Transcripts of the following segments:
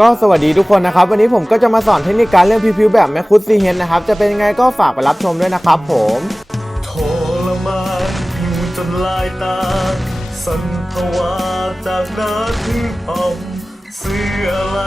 ก็สวัสดีทุกคนนะครับ วันนี้ผมก็จะมาสอนเทคนิคการเล่นพิวๆแบบแมคคุดซีเฮนนะครับ จะเป็นยังไงก็ฝากไปรับชมด้วยนะครับผมทรมานผิวจนลายตา สันภวาจากหน้าถึงอมซื้ออะไร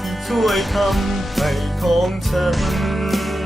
ที่ช่วยทำให้ท้องฉัน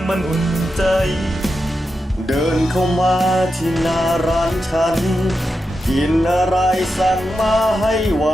มันอุ่นใจ เดินเข้ามาที่หน้าร้านฉัน กินอะไรสั่งมาให้ไว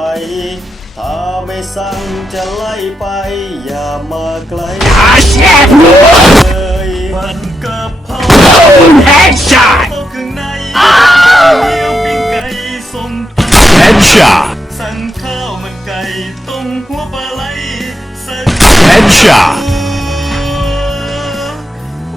ถ้าไม่สั่งจะไล่ไป อย่ามาไกลเลยมันกะเพรา Headshot! ข้างในเดียวปิ้งไก่ส้มตำ Headshot! สั่งข้าวมันไก่ต้มหัวปลาไหลสั่ง Headshot!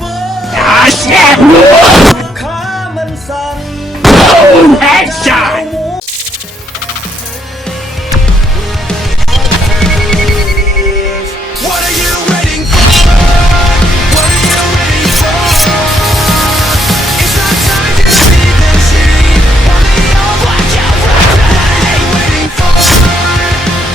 ว้า Ah, shit! ลูกค้ามันสั่ง Headshot! What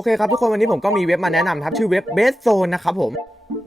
อเคครับทุกคนวันนี้ผมก็มีเว็บมาแนะนำครับชื่อเว็บ Best Zone นะครับผม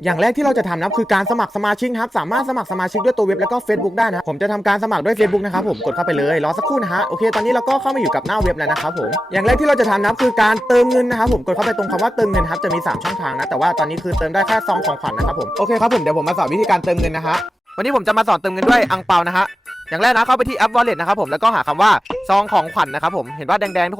อย่างแรกที่เราจะทำนะครับคือการสมัครสมาชิกครับสามารถสมัครสมาชิกด้วยตัวเว็บแล้วก็ Facebook ได้นะผมจะทำการสมัครด้วย Facebook นะครับผมกดเข้าไปเลยรอสักครู่นะฮะโอเคตอนนี้เราก็เข้ามาอยู่กับหน้าเว็บแล้วนะครับผมอย่างแรกที่เราจะทำนะครับคือการเติมเงินนะครับผมกดเข้าไปตรงคำว่าเติมเงินครับจะมีสามช่องทางนะแต่ว่าตอนนี้คือเติมได้แค่ซองของขวัญนะครับผมโอเคครับผมเดี๋ยวผมมาสอนวิธีการเติมเงินนะฮะ วันนี้ผมจะมาสอนเติมเงินด้วยอังเปานะฮะอย่างแรกนะเข้าไปที่แอป Wallet นะครับผมแล้วก็หาคำว่าซองของขวัญนะครับผมเห็นว่าแดงๆทุก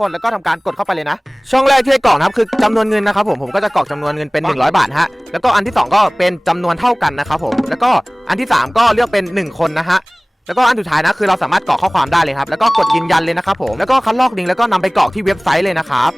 คนแล้วก็ทำการกดเข้าไปเลยนะ ช่องแรกที่ให้กรอกนะครับคือจำนวนเงินนะครับผมผมก็จะกรอกจำนวนเงินเป็น 100 บาทฮะแล้วก็อันที่สองก็เป็นจำนวนเท่ากันนะครับผมแล้วก็อันที่สามก็เลือกเป็น 1 คนนะฮะแล้วก็อันสุดท้ายนะคือเราสามารถกรอกข้อความได้เลยครับแล้วก็กดยืนยันเลยนะครับผมแล้วก็คัดลอกลิงก์แล้วก็นำไปกรอกที่เว็บไซต์เลยนะครับ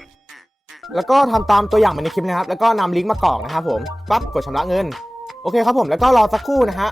แล้วก็ทำตามตัวอย่างเหมือนในคลิปนะครับแล้วก็นำลิงก์มากรอกนะครับผมปั๊บกดชำระเงินโอเคครับผมแล้วก็รอสักครู่นะฮะ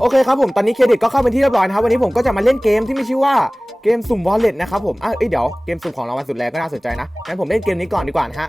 โอเคครับผมตอนนี้เครดิตก็เข้าเป็นที่เรียบร้อยนะครับวันนี้ผมก็จะมาเล่นเกมที่มีชื่อว่าเกมสุ่มวอลเล็ตนะครับผมอะเอ้ยเดี๋ยวเกมสุ่มของรางวัลสุดแรงก็น่าสนใจนะงั้นผมเล่นเกมนี้ก่อนดีกว่านะฮะ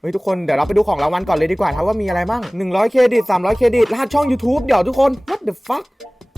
เฮ้ยทุกคนเดี๋ยวเราไปดูของรางวัลก่อนเลยดีกว่าครับว่ามีอะไรบ้าง100 เครดิต 300 เครดิตรหัสช่อง YouTube เดี๋ยวทุกคน what the fuck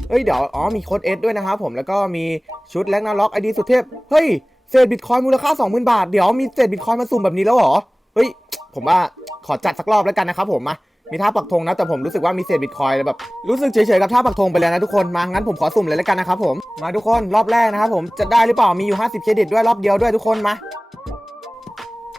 เฮ้ยเดี๋ยวอ๋อมีโค้ดเอสด้วยนะครับผมแล้วก็มีชุดแลกนาล็อกไอดีสุดเทพเฮ้ยเศษบิตคอยมูลค่า 20,000 บาทเดี๋ยวมีเศษบิตคอยมาสุ่มแบบนี้แล้วเหรอเฮ้ยผมว่าขอจัดสักรอบแล้วกันนะครับผมมา มีท่าปักธงนะ แต่ผมรู้สึกว่ามีเศษบิตคอยน์แบบ รู้สึกเฉยๆกับท่าปักธงไปแล้วนะทุกคน มา งั้นผมขอสุ่มเลยแล้วกันนะครับผม มาทุกคน รอบแรกนะครับผม จะได้หรือเปล่า มีอยู่ 50 เครดิตด้วยรอบเดียวด้วยทุกคนมา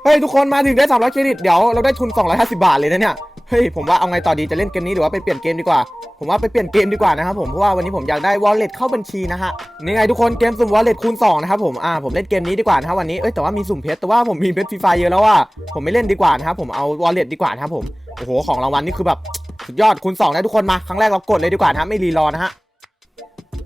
เฮ้ยทุกคนมาถึงได้300เครดิต เดี๋ยวเราได้ทุน 250 บาทเลยนะเนี่ย เฮ้ยผมว่าเอาไงต่อดีจะเล่นเกมนี้หรือว่าไปเปลี่ยนเกมดีกว่า ผมว่าไปเปลี่ยนเกมดีกว่านะครับผมเพราะว่าวันนี้ผมอยากได้ wallet เข้าบัญชีนะฮะนี่ไงทุกคนเกมสุ่ม wallet คูณ2นะครับผมอ่าผมเล่นเกมนี้ดีกว่านะครับวันนี้เอ้ยแต่ว่ามีสุ่มเพชรแต่ว่าผมมีเพชรฟรีไฟเยอะแล้วอะผมไม่เล่นดีกว่านะครับผมเอา wallet ดีกว่านะครับผมโอ้โหของรางวัลนี่คือแบบสุดยอดคูณ2ได้ทุกคนมาครั้งแรกเรากดเลยดีกว่านะไม่รีรอนะฮะ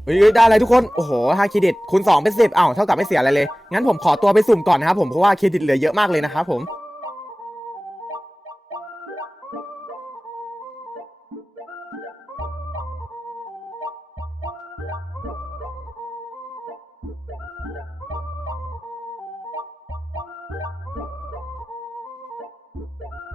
เฮ้ยได้อะไรทุกคน โอ้โห5เครดิตคูณ2เป็น10อ้าวเท่ากับไม่เสียอะไรเลย งั้นผมขอตัวไปสุ่มก่อนนะครับผม เพราะว่าเครดิตเหลือเยอะมากเลยนะครับผม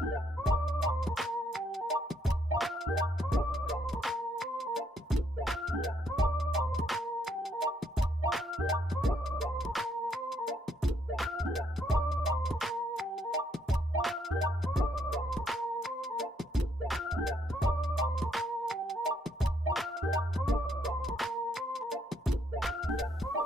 Oh,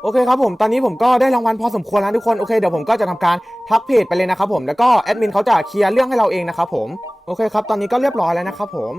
โอเคครับผมตอนนี้ผมก็ได้รางวัลพอสมควรแล้วทุกคนโอเคเดี๋ยวผมก็จะทำการทักเพจไปเลยนะครับผมแล้วก็แอดมินเขาจะเคลียร์เรื่องให้เราเองนะครับผมโอเคครับตอนนี้ก็เรียบร้อยแล้วนะครับผม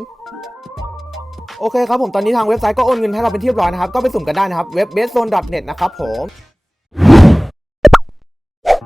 โอเคครับผมตอนนี้ทางเว็บไซต์ก็โอนเงินให้เราเป็นที่เรียบร้อยนะครับก็ไปสุ่มกันได้นะครับเว็บ bestzone.net นะครับผม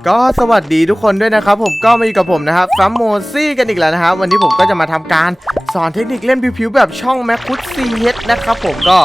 ก็สวัสดีทุกคนด้วยนะครับผมก็มาอยู่กับผมนะครับฟัมโมซี่กันอีกแล้วนะครับวันนี้ผมก็จะมาทำการสอนเทคนิคเล่นผิวๆแบบช่องแมคคุดซีเฮดนะครับผมก็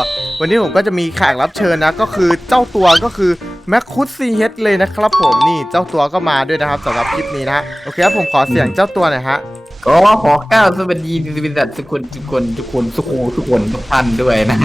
วันนี้ผมก็จะมีแขกรับเชิญนะ ก็คือเจ้าตัวก็คือ แมคคุดซีเฮดเลยนะครับผมนี่เจ้าตัวก็มาด้วยนะครับสำหรับคลิปนี้นะฮะโอเคครับผมขอเสียงเจ้าตัวหน่อยฮะก็ขอก้าวสวัสดีบริษัททุกคนทุกคนทุกคนทุกคนทุกคนทุกท่านด้วยนะ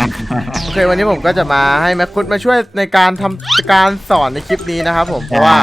โอเควันนี้ผมก็จะมาให้แมคคุดมาช่วยในการทำการสอนในคลิปนี้นะครับผมเพราะว่า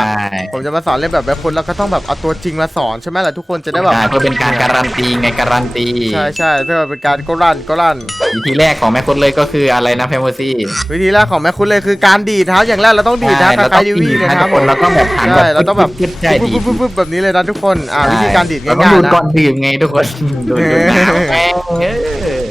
ผมจะมาสอนเล่นแบบแมคคุดแล้วก็ต้องแบบเอาตัวจริงมาสอนใช่ไหมล่ะทุกคนจะได้แบบเพื่อเป็นการการันตีไงการันตีใช่ใช่เพื่อเป็นการก็ลั่นก็ลั่นวิธีแรกของแม่คนเลยก็คืออะไรนะแฟมโมซี่วิธีแรกของแม่คุณเลยคือการดีดครับอย่างแรกเราต้องปีดนะคใช่ล้ายๆดิวี่เลยนะครับทุกคนเราต้องแบบหันใช่เราต้องแบบปึ๊ใช่ดีปุ๊บปุ๊บปุ๊บแบบนี้เลยนะทุกคนอ่าวิธีการดีดเราง่ายต้องดูๆนะก่อนดื่มไงทุกคนดูดูน้ำแม่งเออ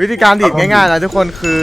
วิธีการดีดง่ายๆนะทุกคนคือ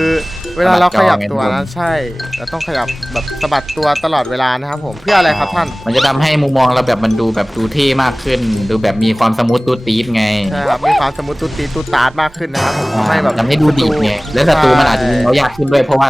เวลาเราขยับตัวสะบันะดจอไงใช่เราต้องขยับแบบสะบัดตัวตลอดเวลานะครับผมเพื่ออะไรครับท่าน มันจะทำให้มุมมองเราแบบมันดูแบบดูเท่มากขึ้น ดูแบบมีความสมูทตูดตีดไงใช่ครับมีความสมมติตุตีตุตาร์ดมากขึ้นนะครับผมทำให้แบบทำให้ดูดีไงแล้วศัตรูมันอาจจะยิงเรายากขึ้นด้วยเพราะว่า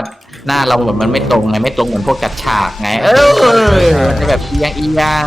หน้าเราแบบมันไม่ตรงไงไม่ตรงเหมือนพวกจัดฉากไง เออมันจะแบบเอียงเอียง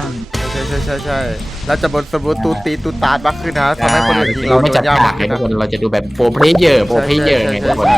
ใช่ใช่ใช่ใช่เราจะบนสมมติตุตีตุตาร์ดมากขึ้นนะทำให้คนอื่นยิงเราเราไม่โดจัดนยากากฉามไงขึ้นทุนะกคนเราจะดูแบบโปรเพลเยอร์โปรเพลเยอร์ไงทุกคน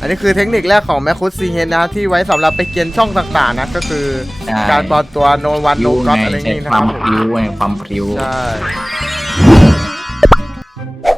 อันนี้คือเทคนิคแรกของแมคคุสซีเฮนนะที่ไว้สำหรับไปเกียนช่องต่างๆนะก็คือใช่การปลอมตัวโนวันโนพริ้วก็อไงอะไรใช้นี่นะคควารัมบผมพริ้วไงความพริ้วใช่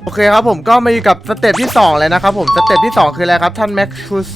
โอเคครับผมก็มาอยู่กับสเต็ปที่ 2 เลยนะครับผมสเต็ปที่ 2 คืออะไรครับท่านแม็กคุส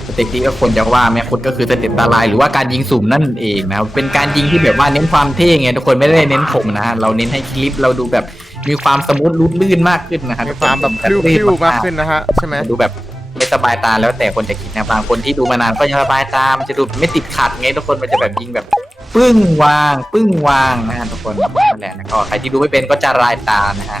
สเต็ปที่ก็คนจะว่าแม่คุดก็คือสเต็ปตาลายหรือว่าการยิงสุ่มนั่นเองนะครับเป็นการยิงที่แบบว่าเน้นความเท่ไงทุกคนไม่ได้เน้นผมนะฮะเราเน้นให้คลิปเราดูแบบมีความสมูทรูดลื่นมากขึ้นนะฮะมีความแบบพลิ้วๆมากขึ้นนะฮะใช่ไหมดูแบบไม่สบายตาแล้วแต่คนจะคิดนะบางคนที่ดูมานานก็ยังสบายตามันจะดูไม่ติดขัดไงทุกคนมันจะแบบยิงแบบปึ้งวาง ปึ้งวางนะฮะทุกคนนั่นแหละนะก็ใครที่ดูไม่เป็นก็จะรายตานะฮะ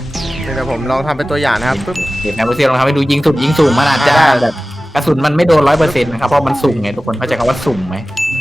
เดี๋ยวผมลองทำเป็นตัวอย่างนะครับปึ๊บเดี๋ยวแมวเซียลองทำให้ดูยิงสุดยิงสูงมันอาจจะได้แบบ กระสุนมันไม่โดนร้อยเปอร์เซ็นต์นะครับเพราะมันสุ่มไงทุกคนเข้าใจคำว่าสุ่มไหม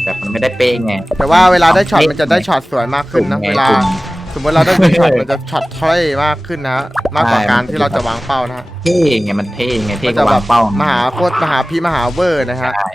แบบมันไม่ได้เป๊ะไง แต่ว่าเวลาได้ช็อตมันจะได้ช็อตสวยมากขึ้นนะสุ่มไงเวลาสุ่มสมมติเราได้ยิงช็อตมันจะช็อตถ้อยมากขึ้นนะฮะมากกว่าการที่เราจะวางเป้านะฮะเท่ไงมันเท่ไงเท่มันกจะว่าแบวาบงเป้ามหาโคตรมหาพีมหาเวอร์นะฮะใช่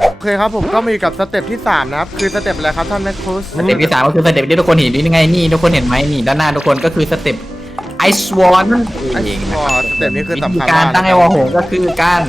โอเคครับผมก็มีกับสเต็ปที่สามนะครับ คือสเต็ปอะไรครับท่านแม็กคุสสเต็ปที่สามก็คือสเต็ปที่ทุกคนเห็นนี่ไงนี่ทุกคนเห็นไหมนี่ด้านหน้าทุกคนก็คือสเต็ป ไอสวอนนั่นเองนะอ๋อครับสเต็ปนี้คือวิสำธีคัญการมากตั้งไอวอลโหงก็คือการ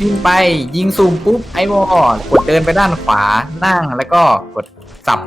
ยิงไปยิงซูมปุ๊บไอวอลกดเดินไปด้านขวานั่งแล้วก็กดสับ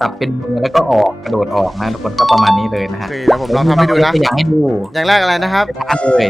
สับเป็นมือแล้วก็ออกกระโดดออกนะทุกคนก็ประมาณนี้เลยนะโอฮะเคเดี๋ยวผมลองทำให้ดูนะ ตัวอย่างให้ดูอย่างแรกอะไรนะครับท่าเลย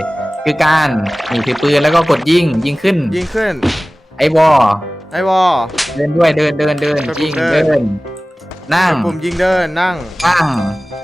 คือการนี่ถือปืนแล้วก็กดยิงยิงขึ้นยิงขึ้นไอวอลไอวอล เดินด้วยเดินเดินเดินกดปุ่มยิงเดิน เดิน นั่งปุ่มยิงเดินนั่งตั้ง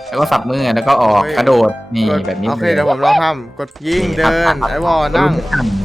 แล้วก็สับมือแล้วก็ออกเฮ้ยกระโดดนี่กดแบบนี้โอเคลเดี๋ยวผมลองทำกดยิงเดินไอวอลนั่ง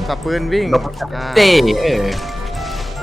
สับปืนวิ่งอ่าเต้เออ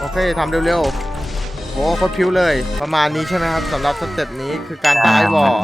โอเคทำเร็วๆโอ้โคตรพิ้วเลย ประมาณนี้ใช่ไหมครับสำหรับสเต็ปนี้คือการตั้งไอวอล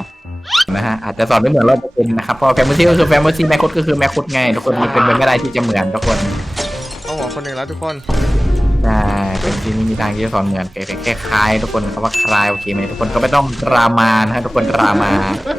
นะฮะอาจจะสอนไม่เหมือนร้อยเปอร์เซ็นต์นะครับเพราะแฟมซี่ก็คือแฟมซี่แมคคดก็คือแมคคดไงทุกคนมันเป็นไปไม่ได้ที่จะเหมือนทุกคนต้องหัวคนหนึ่งแล้วทุกคน ใช่เป็นที่ไม่มีทางที่จะสอนเหมือนแค่แค่คลายทุกคนคำว่าคลายโอเคไหมทุกคนก็ไม่ต้องดรามานะฮะทุกคนดรามา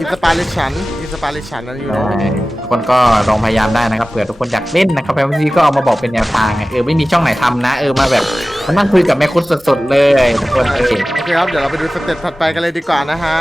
อินสปาเรชันอินสปาเรชันนั่นอยู่ใช่เนาะทุกคนก็ลองพยายามได้นะครับเผื่อทุกคนอยากเล่นนะครับแฟมซี่ก็เอามาบอกเป็นแนวทางไงเออไม่มีช่องไหนทำนะ เออมาแบบมานั่งคุยกับแม่คุดสดๆเลยทุกคนเออ โอเคครับ เดี๋ยวเราไปดูสเต็ปถัดไปกันเลยดีกว่านะฮะ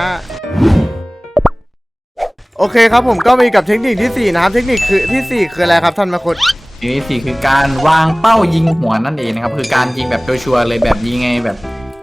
โอเคครับผมก็มีกับเทคนิคที่ 4 นะครับ เทคนิคคือที่ 4 คืออะไรครับท่านมาคุด ทีนี้สี่คือการวางเป้ายิงหัวนั่นเองนะครับ คือการยิงแบบชัวร์ๆเลยแบบยิงไงแบบ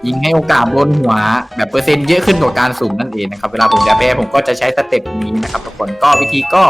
ยิงให้โอกาสโดนหัว แบบเปอร์เซ็นต์เยอะขึ้นกว่าการสุ่มนั่นเองนะครับ เวลาผมจะแพ้ผมก็จะใช้สเต็ปนี้นะครับทุกคนก็วิธีก็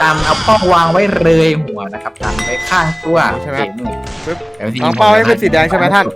การเอาเป้าวางไว้เลยหัวนะครับดันไว้ข้างตัวใช่ไหมโอเคนี่ปึ๊บดี๋ยวที่วางเป้าให้เป็นสีแดงใช่ไหมท่าน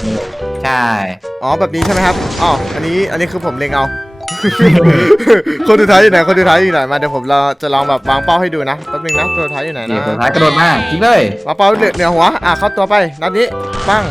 ใช่ อ๋อแบบนี้ใช่ไหมครับ อ๋อ อันนี้ อันนี้คือผมเล็งเอา คนสุดท้ายอยู่ไหนคนสุดท้ายอยู่ไหนมาเดี๋ยวผมเราจะลองแบบวางเป้าให้ดูนะแป๊บนึงนะตัวสุดท้ายอยู่ไหนนี่นะสุดท้ายกระโดดมายิงเลยวางเป้าเหนือเหนือหัวอะเข้าตัวไปนัดนี้ปั้ง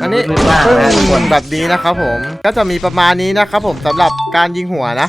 อันนี้ลึกมากปึ้นะทุกคนงแบบนี้นะครับผมก็จะมีประมาณนี้นะครับผมสำหรับการยิงหัวนะ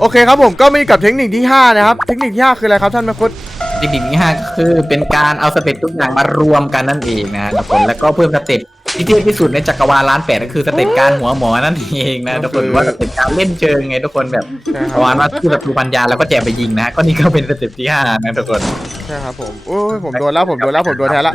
โอเคครับผมก็มีกับเทคนิคที่ 5 นะครับ เทคนิคที่ 5 คืออะไรครับท่านแมคุดเทคนิคที่ห้าก็คือเป็นการเอาสเต็ปทุกอย่างมารวมกันนั่นเองนะทุกคนแล้วก็เพิ่มสเต็ป ที่เท่ที่สุดในจักรวาลล้านแปดก็คือสเต็ปการหัวหมอนั่นเองนะทุกคนหรือว่าสเต็ปการเล่นเชิงไงทุกคนแบบใช่คปรับระมาณว่าคือศัตรูพันยาแล้วก็แจกไปยิงนะก็นี่ก็เป็นสเต็ปที่ห้านะทุกคนใช่ครับผมโอ้ยผมโดนแล้วผมโดนแล้วผมโดนแทนละ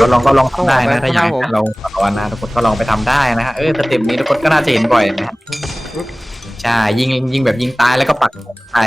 ก็ลองก็ลองทำได้นะเข้าถ้าอยากผมให้เราสอนนะทุกคนก็ลองไปทำได้นะฮะเออสเต็ปนี้ทุกคนก็น่าจะเห็นบ่อยนะฮะใช่ยิงยิงแบบยิงตายแล้วก็ปักไข่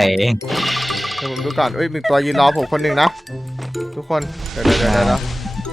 เดี๋ยวผมดูก่อนเอ้ยมีตัวยืนรอผมคนหนึ่งนะทุกคนเดี๋ยวเดี๋ยวเดี๋ยว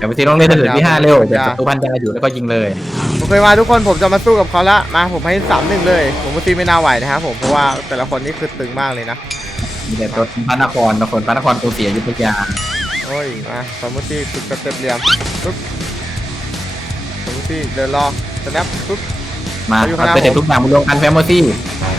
เดี๋ยวเดี๋ยวไปทีต้องเล่นสเต็ปที่ห้าเร็วเดี๋ยวศัตรูพันยาอยู่แล้วก็ยิงเลยโอเคมาทุกคนผมจะมาสู้กับเขาละมาผมให้สามหนึ่งเลย ผมว่าตีไม่น่าไหวนะครับผมเพราะว่าแต่ละคนนี่คือตึงมากเลยนะมีแต่ตัวพระนครนครพระนครตัวเสียอยุธยาโอ้ยมาสมุตีฝึกสเต็ปเหลี่ยมปุ๊บสมุตีเดินรอสแนปปุ๊บมาเขาอยู่ข้างหเอาน้าสเต็ปทุกอย่างมารวมกันแฟมโมซี่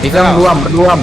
นี่ต้องรวมรวม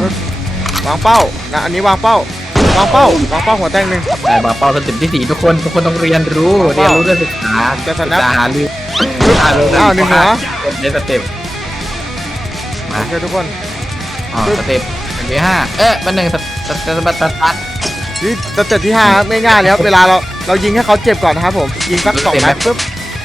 วางเป้านะอันนี้วางเป้า วางเป้าวางเป้าหัวแตงหนึ่ง แต่บาเป้าสเต็ปที่สี่ทุกคนทุกคนต้องเรียนรู้เรียนรู้เรื่องศึกษาจะสศึกนับษาหารือหารืออ้าวหนึ่งหัว ในสเต็ปโอเคทุกคนอ๋อสเต็ปสเต็ปที่ห้าเอ๊ะมันหนึ่งสเต็ปสเต็ปสเต็ปสเต็ปนี่สเต็ปที่ห้าครับง่ายๆเลยครับเวลาเราเรายิงให้เขาเจ็บก่อนนะครับผมยิงสักสองนัดปุ๊บ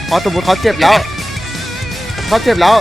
พอสมมติเขาเจ็บแล้วเขาเจ็บแล้ว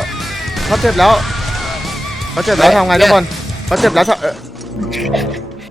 เขาเจ็บแล้วเขาเจ็บแล้วทำไงทุกคนเขาเจ็บแล้วเออ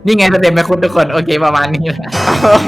นี่ไงสเต็ปแม่คุณทุกคนโอเคประมาณนี้แหละ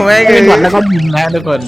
ไม่เป็นหวัดไงแล้วก็ยิงนะทุกคน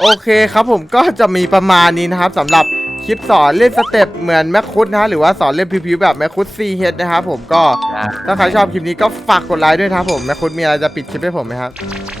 โอเคครับผมก็จะมีประมาณนี้นะครับสำหรับคลิปสอนเล่นสเต็ปเหมือนแมคคุดนะฮะหรือว่าสอนเล่นพิวๆแบบแมคคุดซีเฮดนะครับผมก็อ่าถ้าใครชอบคลิปนี้ก็ฝากกดไลค์ด้วยนะครับผมแมคคุดมีอะไรจะปิดคลิปให้ผมไหมครับ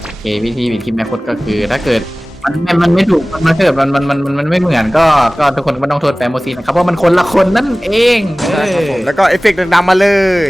โอเควิธีวิธีแม่คุณก็คือ ถ้าเกิด มันมันมันไม่ถูกมันมันเกิดมันมันมันมันมันไม่เหมือนก็ก็ทุกคนก็ไม่ต้องโทษแปมโมซีนะครับเพราะมันคนละคนนั่นเองใช่ครับผมแล้วก็เอฟเฟกต์ดังๆมาเลย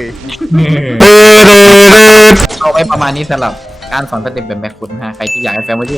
เอาไว้ประมาณนี้สำหรับการสอนสเต็ปแบบแม่คุณนะฮะใครที่อยากให้แฟนโมซี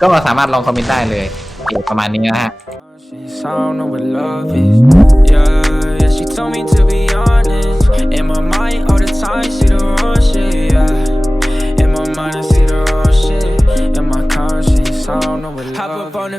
ก็สามารถลองคอมเมนต์ได้เลยโอเคประมาณนี้นะฮะ I don't know what love is. Yeah, yeah,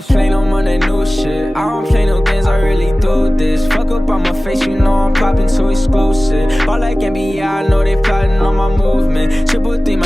plane, I'm on that new shit. I don't play no games, I really do this. Fuck up on my face, you know I'm popping too exclusive. All like NBA, I know they plotting on my movement. Triple thing, my